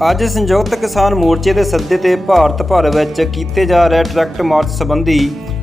ਅੱਜ ਸੰਯੁਕਤ ਕਿਸਾਨ ਮੋਰਚੇ ਦੇ ਸੱਦੇ ਤੇ ਭਾਰਤ ਭਰ ਵਿੱਚ ਕੀਤੇ ਜਾ ਰਹੇ ਟਰੈਕਟਰ ਮਾਰਚ ਸੰਬੰਧੀ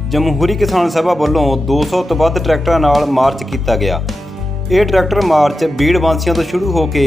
ਜਮਹੂਰੀ ਕਿਸਾਨ ਸਭਾ ਵੱਲੋਂ 200 ਤੋਂ ਵੱਧ ਟਰੈਕਟਰਾਂ ਨਾਲ ਮਾਰਚ ਕੀਤਾ ਗਿਆ। ਇਹ ਟਰੈਕਟਰ ਮਾਰਚ ਬੀੜ ਵਾਂਸੀਆਂ ਤੋਂ ਸ਼ੁਰੂ ਹੋ ਕੇ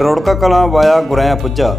ਰੋੜਕਾ ਕਲਾਂ ਵਾਇਆ ਗੁਰੈਆ ਪੁੱਜਾ,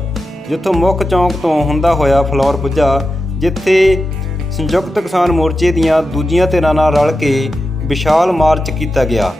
ਜਿੱਥੋਂ ਮੁੱਖ ਚੌਂਕ ਤੋਂ ਹੁੰਦਾ ਹੋਇਆ ਫਲੋਰ ਪੁੱਜਾ, ਜਿੱਥੇ ਸੰਯੁਕਤ ਕਿਸਾਨ ਮੋਰਚੇ ਦੀਆਂ ਦੂਜੀਆਂ ਧਿਰਾਂ ਨਾਲ ਰਲ ਕੇ ਵਿਸ਼ਾਲ ਮਾਰਚ ਕੀਤਾ ਗਿਆ।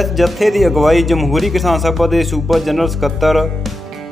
ਇਸ ਜਥੇ ਦੀ ਅਗਵਾਈ ਜਮਹੂਰੀ ਕਿਸਾਨ ਸਭਾ ਦੇ ਸੂਬਾ ਜਨਰਲ ਸਕੱਤਰ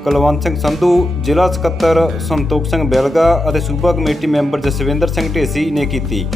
ਕੁਲਵੰਤ ਸਿੰਘ ਸੰਧੂ, ਜ਼ਿਲ੍ਹਾ ਸਕੱਤਰ ਸੰਤੋਖ ਸਿੰਘ ਬਿਲਗਾ ਅਤੇ ਸੂਬਾ ਕਮੇਟੀ ਮੈਂਬਰ ਜਸਵਿੰਦਰ ਸਿੰਘ ਢੇਸੀ ਨੇ ਕੀਤੀ।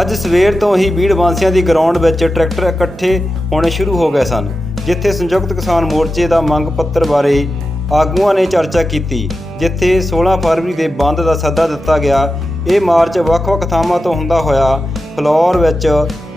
ਅੱਜ ਸਵੇਰ ਤੋਂ ਹੀ ਬੀੜ ਵਾਂਸੀਆਂ ਦੀ ਗਰਾਊਂਡ ਵਿੱਚ ਟਰੈਕਟਰ ਇਕੱਠੇ ਹੋਣੇ ਸ਼ੁਰੂ ਹੋ ਗਏ ਸਨ, ਜਿੱਥੇ ਸੰਯੁਕਤ ਕਿਸਾਨ ਮੋਰਚੇ ਦਾ ਮੰਗ ਪੱਤਰ ਬਾਰੇ ਆਗੂਆਂ ਨੇ ਚਰਚਾ ਕੀਤੀ, ਜਿੱਥੇ 16 ਫਰਵਰੀ ਦੇ ਬੰਦ ਦਾ ਸੱਦਾ ਦਿੱਤਾ ਗਿਆ। ਇਹ ਮਾਰਚ ਵੱਖ-ਵੱਖ ਥਾਵਾਂ ਤੋਂ ਹੁੰਦਾ ਹੋਇਆ ਫਲੋਰ ਵਿੱਚ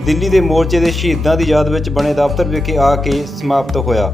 ਦਿੱਲੀ ਦੇ ਮੋਰਚੇ ਦੇ ਸ਼ਹੀਦਾਂ ਦੀ ਯਾਦ ਵਿੱਚ ਬਣੇ ਦਫ਼ਤਰ ਵਿਖੇ ਆ ਕੇ ਸਮਾਪਤ ਹੋਇਆ।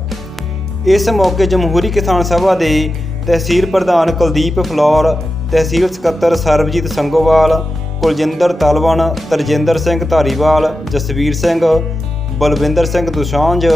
ਇਸ ਮੌਕੇ ਜਮਹੂਰੀ ਕਿਸਾਨ ਸਭਾ ਦੇ ਤਹਿਸੀਲ ਪ੍ਰਧਾਨ ਕੁਲਦੀਪ ਫਲੌਰ, ਤਹਿਸੀਲ ਸਕੱਤਰ ਸਰਬਜੀਤ ਸੰਗੋਵਾਲ, ਕੁਲਜਿੰਦਰ ਤਲਵਣ, ਤਰਜਿੰਦਰ ਸਿੰਘ ਧਾਰੀਵਾਲ, ਜਸਵੀਰ ਸਿੰਘ, ਬਲਵਿੰਦਰ ਸਿੰਘ ਦੁਸਾਂਝ,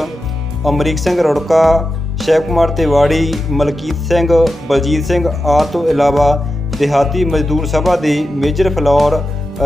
ਅਮਰੀਕ ਸਿੰਘ ਰੁੜਕਾ ਸ਼ੇਖ ਕੁਮਾਰ ਤਿਵਾੜੀ, ਮਲਕੀਤ ਸਿੰਘ, ਬਲਜੀਤ ਸਿੰਘ ਆਦਿ ਤੋਂ ਇਲਾਵਾ ਦਿਹਾਤੀ ਮਜ਼ਦੂਰ ਸਭਾ ਦੇ ਮੇਜਰ ਫਲੌਰ,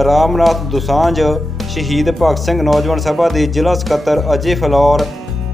ਰਾਮਨਾਥ ਦੁਸਾਂਝ, ਸ਼ਹੀਦ ਭਗਤ ਸਿੰਘ ਨੌਜਵਾਨ ਸਭਾ ਦੇ ਜ਼ਿਲ੍ਹਾ ਸਕੱਤਰ ਅਜੇ ਫਲੌਰ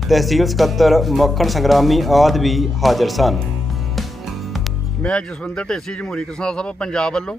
ਤਹਿਸੀਲ ਸਕੱਤਰ, ਮੱਖਣ ਸੰਗਰਾਮੀ ਆਦਿ ਵੀ ਹਾਜ਼ਰ ਸਨ। ਮੈਂ ਜਸਵਿੰਦਰ ਢੇਸੀ ਜਮਹੂਰੀ ਕਿਸਾਨ ਸਭਾ, ਪੰਜਾਬ ਵੱਲੋਂ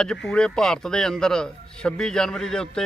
ਅੱਜ ਪੂਰੇ ਭਾਰਤ ਦੇ ਅੰਦਰ 26 ਜਨਵਰੀ ਦੇ ਉੱਤੇ,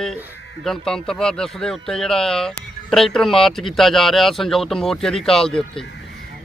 ਗਣਤੰਤਰ ਦਿਵਸ ਦੇ ਉੱਤੇ ਜਿਹੜਾ ਆ, ਟਰੈਕਟਰ ਮਾਰਚ ਕੀਤਾ ਜਾ ਰਿਹਾ ਸੰਯੁਕਤ ਮੋਰਚੇ ਦੀ ਕਾਲ ਦੇ ਉੱਤੇ।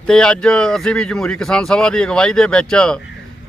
ਤੇ ਅੱਜ ਅਸੀਂ ਵੀ ਜਮਹੂਰੀ ਕਿਸਾਨ ਸਭਾ ਦੀ ਅਗਵਾਈ ਦੇ ਵਿੱਚ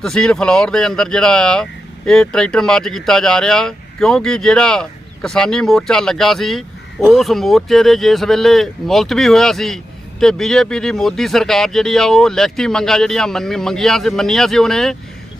ਤਹਿਸੀਲ ਫਲੌਰ ਦੇ ਅੰਦਰ ਜਿਹੜਾ ਆ, ਇਹ ਟਰੈਕਟਰ ਮਾਰਚ ਕੀਤਾ ਜਾ ਰਿਹਾ, ਕਿਉਂਕਿ ਜਿਹੜਾ ਕਿਸਾਨੀ ਮੋਰਚਾ ਲੱਗਾ ਸੀ ਉਸ ਮੋਰਚੇ ਦੇ ਜਿਸ ਵੇਲੇ ਮੁਲਤਵੀ ਹੋਇਆ ਸੀ ਤੇ ਬੀਜੇਪੀ ਦੀ ਮੋਦੀ ਸਰਕਾਰ ਜਿਹੜੀ ਆ ਉਹ ਲਿਖਤੀ ਮੰਗਾਂ ਜਿਹੜੀਆਂ ਮੰਗੀਆਂ ਸੀ ਮੰਨੀਆਂ ਸੀ ਉਹਨੇ,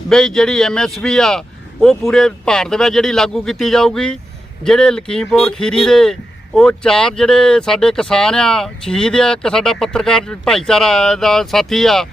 ਬਈ ਜਿਹੜੀ ਐਮਐਸਪੀ ਆ, ਉਹ ਪੂਰੇ ਭਾਰਤ ਵਿੱਚ ਜਿਹੜੀ ਲਾਗੂ ਕੀਤੀ ਜਾਊਗੀ, ਜਿਹੜੇ ਲਖੀਮਪੁਰ ਖੀਰੀ ਦੇ ਉਹ ਚਾਰ ਜਿਹੜੇ ਸਾਡੇ ਕਿਸਾਨ ਆ, ਸ਼ਹੀਦ ਆ, ਇੱਕ ਸਾਡਾ ਪੱਤਰਕਾਰ ਭਾਈਚਾਰਾ ਦਾ ਸਾਥੀ ਆ,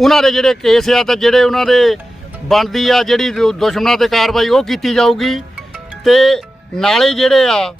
ਉਹਨਾਂ ਦੇ ਜਿਹੜੇ ਕੇਸ ਆ ਤਾਂ ਜਿਹੜੇ ਉਹਨਾਂ ਦੇ ਬਣਦੀ ਆ ਜਿਹੜੀ ਦੁ- ਦੁਸ਼ਮਣਾਂ ਤੇ ਕਾਰਵਾਈ ਉਹ ਕੀਤੀ ਜਾਊਗੀ ਤੇ ਨਾਲੇ ਜਿਹੜੇ ਆ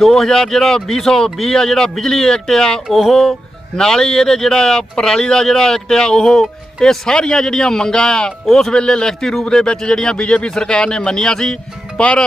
2000 ਜਿਹੜਾ 2020 ਆ ਜਿਹੜਾ ਬਿਜਲੀ ਐਕਟ ਆ, ਉਹ ਨਾਲ ਹੀ ਇਹਦੇ ਜਿਹੜਾ ਆ ਪਰਾਲੀ ਦਾ ਜਿਹੜਾ ਐਕਟ ਆ, ਉਹ ਇਹ ਸਾਰੀਆਂ ਜਿਹੜੀਆਂ ਮੰਗਾਂ ਆ, ਉਸ ਵੇਲੇ ਲਿਖਤੀ ਰੂਪ ਦੇ ਵਿੱਚ ਜਿਹੜੀਆਂ ਬੀਜੇਪੀ ਸਰਕਾਰ ਨੇ ਮੰਨੀਆਂ ਸੀ, ਪਰ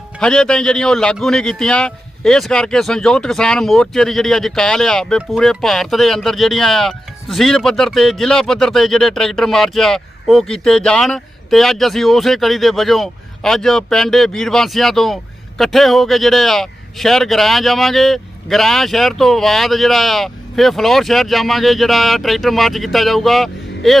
ਹਜੇ ਤਾਈਂ ਜਿਹੜੀਆਂ ਉਹ ਲਾਗੂ ਨਹੀਂ ਕੀਤੀਆਂ। ਇਸ ਕਰਕੇ ਸੰਯੁਕਤ ਕਿਸਾਨ ਮੋਰਚੇ ਦੀ ਜਿਹੜੀ ਅੱਜ ਕਾਲ ਆ, ਵੀ ਪੂਰੇ ਭਾਰਤ ਦੇ ਅੰਦਰ ਜਿਹੜੀਆਂ ਆ, ਤਹਿਸੀਲ ਪੱਧਰ ਤੇ, ਜ਼ਿਲ੍ਹਾ ਪੱਧਰ ਤੇ ਜਿਹੜੇ ਟਰੈਕਟਰ ਮਾਰਚ ਆ, ਉਹ ਕੀਤੇ ਜਾਣ ਤੇ ਅੱਜ ਅਸੀਂ ਉਸੇ ਕੜੀ ਦੇ ਵਜੋਂ ਅੱਜ ਪਿੰਡ ਵੀਰਵਾਂਸੀਆਂ ਤੋਂ ਇਕੱਠੇ ਹੋ ਕੇ ਜਿਹੜੇ ਆ ਸ਼ਹਿਰ ਗਰਾਂ ਜਾਵਾਂਗੇ। ਗਰਾਂ ਸ਼ਹਿਰ ਤੋਂ ਬਾਅਦ ਜਿਹੜਾ ਆ, ਫਿਰ ਫਲੋਰ ਸ਼ਹਿਰ ਜਾਵਾਂਗੇ, ਜਿਹੜਾ ਆ ਟਰੈਕਟਰ ਮਾਰਚ ਕੀਤਾ ਜਾਊਗਾ। ਇਹ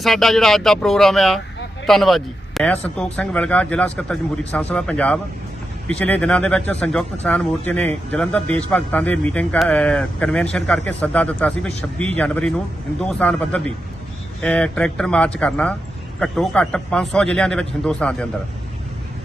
ਸਾਡਾ ਜਿਹੜਾ ਅੱਜ ਦਾ ਪ੍ਰੋਗਰਾਮ ਆ। ਧੰਨਵਾਦ ਜੀ। ਮੈਂ ਸੰਤੋਖ ਸਿੰਘ ਵਲਗਾ, ਜ਼ਿਲ੍ਹਾ ਸਕੱਤਰ ਜਮਹੂਰੀ ਕਿਸਾਨ ਸਭਾ ਪੰਜਾਬ। ਪਿਛਲੇ ਦਿਨਾਂ ਦੇ ਵਿੱਚ ਸੰਯੁਕਤ ਕਿਸਾਨ ਮੋਰਚੇ ਨੇ ਜਲੰਧਰ ਦੇਸ਼ ਭਗਤਾਂ ਦੇ ਮੀਟਿੰਗ ਕਨਵੈਨਸ਼ਨ ਕਰਕੇ ਸੱਦਾ ਦਿੱਤਾ ਸੀ ਵੀ 26 ਜਨਵਰੀ ਨੂੰ ਹਿੰਦੁਸਤਾਨ ਪੱਧਰ ਦੀ ਟਰੈਕਟਰ ਮਾਰਚ ਕਰਨਾ, ਘੱਟੋ ਘੱਟ 500 ਜ਼ਿਲ੍ਹਿਆਂ ਦੇ ਵਿੱਚ ਹਿੰਦੁਸਤਾਨ ਦੇ ਅੰਦਰ।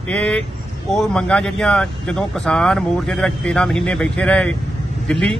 ਇਹ ਉਹ ਮੰਗਾਂ ਜਿਹੜੀਆਂ ਜਦੋਂ ਕਿਸਾਨ ਮੋਰਚੇ ਦੇ ਵਿੱਚ 13 ਮਹੀਨੇ ਬੈਠੇ ਰਹੇ, ਦਿੱਲੀ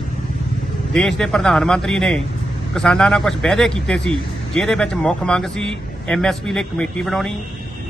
ਦੇਸ਼ ਦੇ ਪ੍ਰਧਾਨ ਮੰਤਰੀ ਨੇ ਕਿਸਾਨਾਂ ਨਾਲ ਕੁਝ ਵਾਅਦੇ ਕੀਤੇ ਸੀ, ਜਿਹਦੇ ਵਿੱਚ ਮੁੱਖ ਮੰਗ ਸੀ ਐਮਐਸਪੀ ਲਈ ਕਮੇਟੀ ਬਣਾਉਣੀ,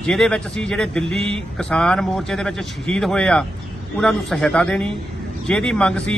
ਜਿਹਦੇ ਵਿੱਚ ਸੀ ਜਿਹੜੇ ਦਿੱਲੀ ਕਿਸਾਨ ਮੋਰਚੇ ਦੇ ਵਿੱਚ ਸ਼ਹੀਦ ਹੋਏ ਆ, ਉਹਨਾਂ ਨੂੰ ਸਹਾਇਤਾ ਦੇਣੀ, ਜਿਹਦੀ ਮੰਗ ਸੀ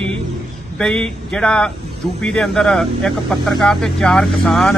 ਬਈ ਜਿਹੜਾ ਯੂਪੀ ਦੇ ਅੰਦਰ ਇੱਕ ਪੱਤਰਕਾਰ ਤੇ ਚਾਰ ਕਿਸਾਨ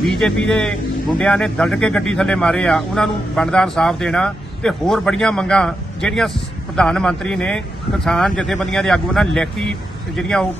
ਬੀਜੇਪੀ ਦੇ ਮੁੰਡਿਆਂ ਨੇ ਦਲੜ ਕੇ ਗੱਡੀ ਥੱਲੇ ਮਾਰੇ ਆ, ਉਹਨਾਂ ਨੂੰ ਬਣਦਾ ਇਨਸਾਫ ਦੇਣਾ ਤੇ ਹੋਰ ਬੜੀਆਂ ਮੰਗਾਂ ਜਿਹੜੀਆਂ ਸ- ਪ੍ਰਧਾਨ ਮੰਤਰੀ ਨੇ ਕਿਸਾਨ ਜਥੇਬੰਦੀਆਂ ਦੇ ਆਗੂਆਂ ਨਾਲ ਲਿਖਤੀ ਜਿਹੜੀਆਂ ਉਹ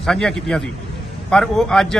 ਸਾਂਝੀਆਂ ਕੀਤੀਆਂ ਸੀ। ਪਰ ਉਹ ਅੱਜ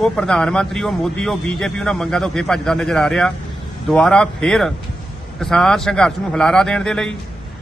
ਉਹ ਪ੍ਰਧਾਨ ਮੰਤਰੀ, ਉਹ ਮੋਦੀ, ਉਹ ਬੀਜੇਪੀ ਉਹਨਾਂ ਮੰਗਾਂ ਤੋਂ ਫੇਰ ਭੱਜਦਾ ਨਜ਼ਰ ਆ ਰਿਹਾ। ਦੁਬਾਰਾ ਫੇਰ ਕਿਸਾਨ ਸੰਘਰਸ਼ ਨੂੰ ਹੁਲਾਰਾ ਦੇਣ ਦੇ ਲਈ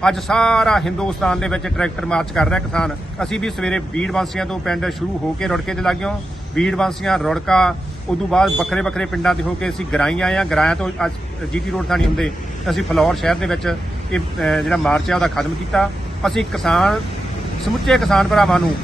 ਅੱਜ ਸਾਰਾ ਹਿੰਦੁਸਤਾਨ ਦੇ ਵਿੱਚ ਟਰੈਕਟਰ ਮਾਰਚ ਕਰ ਰਿਹਾ ਕਿਸਾਨ। ਅਸੀਂ ਵੀ ਸਵੇਰੇ ਬੀੜ ਵਾਂਸੀਆਂ ਤੋਂ ਪਿੰਡ ਸ਼ੁਰੂ ਹੋ ਕੇ ਰੁੜਕੇ ਦੇ ਲੱਗਿਓ ਬੀੜ ਵਾਂਸੀਆਂ ਰੁੜਕਾ, ਉਦੋਂ ਬਾਅਦ ਵੱਖਰੇ ਵੱਖਰੇ ਪਿੰਡਾਂ ਦੇ ਹੋ ਕੇ ਅਸੀਂ ਗਰਾਈਆਂ ਆਏ ਆ ਗਰਾਇਆਂ ਤੋਂ ਅੱਜ ਜੀਟੀ ਰੋਡ ਥਾਣੀ ਹੁੰਦੇ, ਅਸੀਂ ਫਲੌਰ ਸ਼ਹਿਰ ਦੇ ਵਿੱਚ ਇਹ ਜਿਹੜਾ ਮਾਰਚ ਆ, ਉਹਦਾ ਖਤਮ ਕੀਤਾ। ਅਸੀਂ ਕਿਸਾਨ, ਸਮੁੱਚੇ ਕਿਸਾਨ ਭਰਾਵਾਂ ਨੂੰ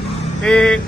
ਇਹ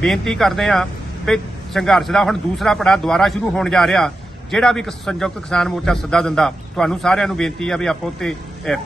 ਬੇਨਤੀ ਕਰਦੇ ਆ ਵੀ ਸੰਘਰਸ਼ ਦਾ ਹੁਣ ਦੂਸਰਾ ਪੜਾਅ ਦੁਬਾਰਾ ਸ਼ੁਰੂ ਹੋਣ ਜਾ ਰਿਹਾ, ਜਿਹੜਾ ਵੀ ਸੰਯੁਕਤ ਕਿਸਾਨ ਮੋਰਚਾ ਸੱਦਾ ਦਿੰਦਾ, ਤੁਹਾਨੂੰ ਸਾਰਿਆਂ ਨੂੰ ਬੇਨਤੀ ਆ ਵੀ ਆਪਾਂ ਉੱਤੇ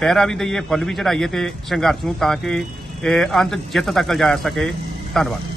ਪਹਿਰਾ ਵੀ ਦਈਏ, ਫੁੱਲ ਵੀ ਚੜਾਈਏ ਤੇ ਸੰਘਰਸ਼ ਨੂੰ ਤਾਂ ਕਿ ਅੰਤ ਜਿੱਤ ਤੱਕ ਲਿਜਾਇਆ ਸਕੇ। ਧੰਨਵਾਦ।